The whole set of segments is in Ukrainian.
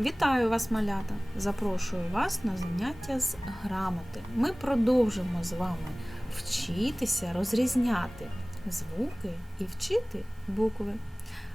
Вітаю вас, малята! Запрошую вас на заняття з грамоти. Ми продовжимо з вами вчитися розрізняти звуки і вчити букви.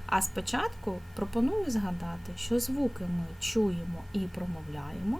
А спочатку пропоную згадати, що звуки ми чуємо і промовляємо,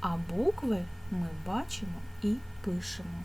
а букви ми бачимо і пишемо.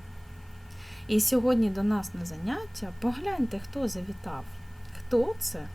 І сьогодні до нас на заняття погляньте, хто завітав. Хто це?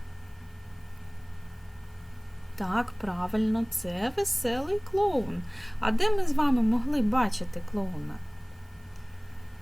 Так, правильно, це веселий клоун. А де ми з вами могли бачити клоуна?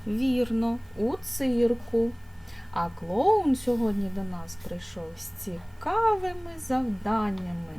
Вірно, у цирку. А клоун сьогодні до нас прийшов з цікавими завданнями.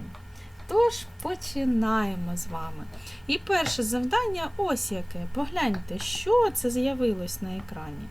Тож починаємо з вами. І перше завдання ось яке. Погляньте, що це з'явилось на екрані.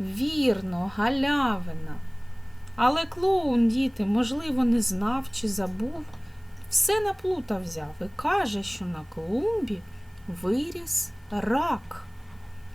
Вірно, галявина. Але клоун, діти, можливо, не знав чи забув. Все на плута взяв і каже, що на клумбі виріс рак.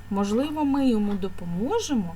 Можливо, ми йому допоможемо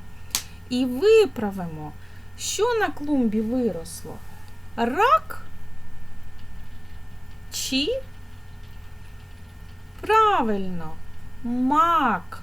і виправимо, що на клумбі виросло. Рак чи правильно мак.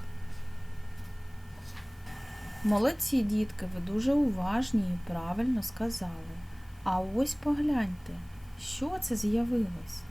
Молодці, дітки, ви дуже уважні і правильно сказали. А ось погляньте, що це з'явилось?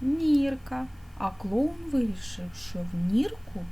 Нірка. А клоун вирішив, що в нірку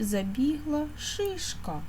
забігла шишка.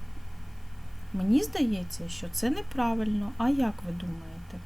Мені здається, що це неправильно. А як ви думаєте?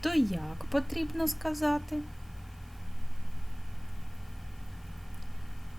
То як потрібно сказати?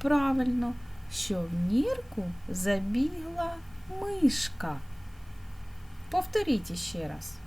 Правильно, що в нірку забігла мишка. Повторіть іще раз.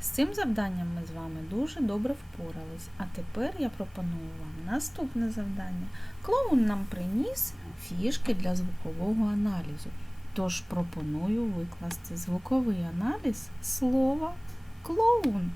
З цим завданням ми з вами дуже добре впорались. А тепер я пропоную вам наступне завдання. Клоун нам приніс фішки для звукового аналізу. Тож пропоную викласти звуковий аналіз слова клоун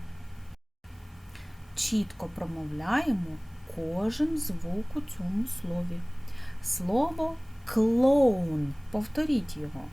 чітко промовляємо кожен звук у цьому слові. Слово клоун. Повторіть його.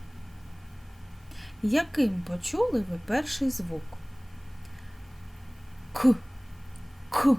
Яким почули ви перший звук? К. К.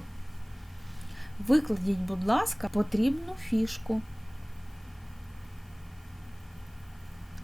Викладіть, будь ласка, потрібну фішку.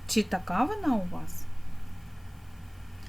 Чи така вона у вас?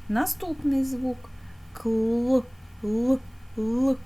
Наступний звук кл, л, Л.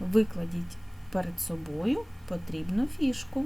Викладіть перед собою потрібну фішку.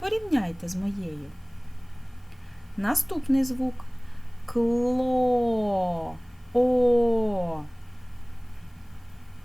Порівняйте з моєю. Наступний звук кло. О.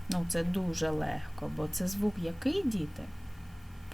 Ну, це дуже легко, бо це звук який, діти?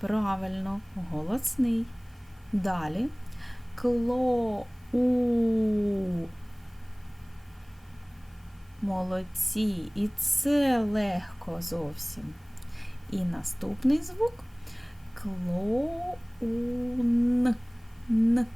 Правильно, голосний. Далі кло у. Молодці, і це легко зовсім. І наступний звук клоун. Н.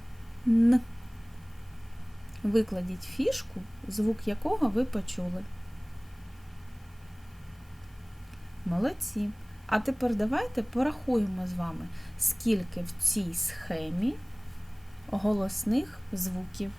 Н. Викладіть фішку, звук якого ви почули. Молодці. А тепер давайте порахуємо з вами, скільки в цій схемі голосних звуків.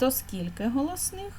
То скільки голосних?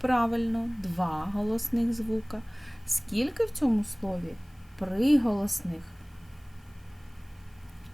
Правильно, два голосних звука. Скільки в цьому слові приголосних?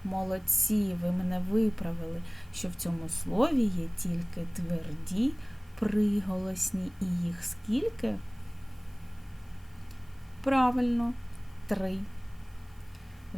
Молодці, ви мене виправили, що в цьому слові є тільки тверді приголосні. І їх скільки? Правильно, три.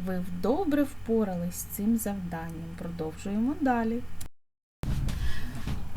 Ви добре впорались з цим завданням. Продовжуємо далі.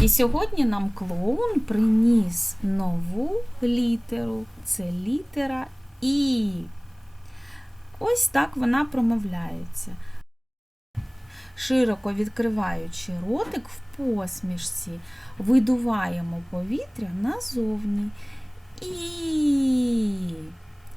І сьогодні нам клоун приніс нову літеру. Це літера І. Ось так вона промовляється. Широко відкриваючи ротик в посмішці, видуваємо повітря назовні. І.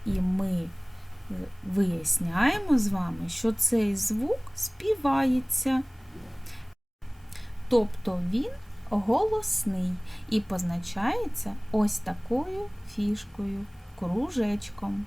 І ми виясняємо з вами, що цей звук співається. Тобто він голосний і позначається ось такою фішкою, кружечком.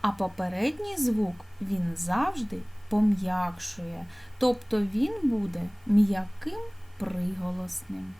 а попередній звук він завжди пом'якшує, тобто він буде м'яким приголосним.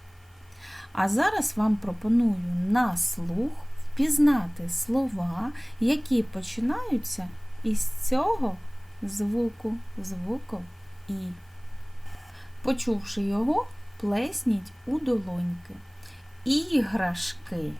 А зараз вам пропоную на слух впізнати слова, які починаються із цього звуку, звуку І. Почувши його, плесніть у долоньки. Іграшки.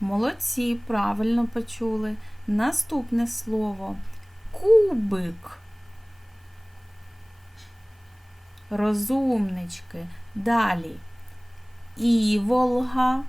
Молодці, правильно почули. Наступне слово кубик. Розумнички. Далі. Іволга.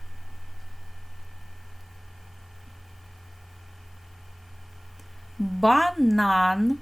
Банан.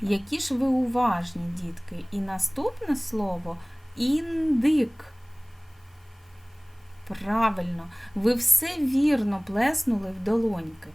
Які ж ви уважні, дітки. І наступне слово індик. Правильно, ви все вірно плеснули в долоньки.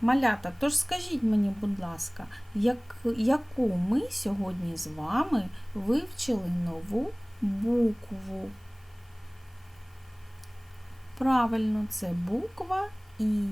Малята, тож скажіть мені, будь ласка, як, яку ми сьогодні з вами вивчили нову букву? Правильно, це буква І.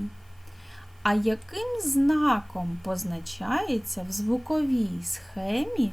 А яким знаком позначається в звуковій схемі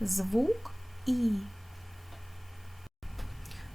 звук І?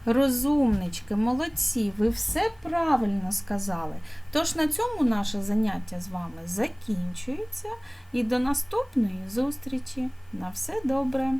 Розумнички, молодці, ви все правильно сказали. Тож на цьому наше заняття з вами закінчується. І до наступної зустрічі. На все добре!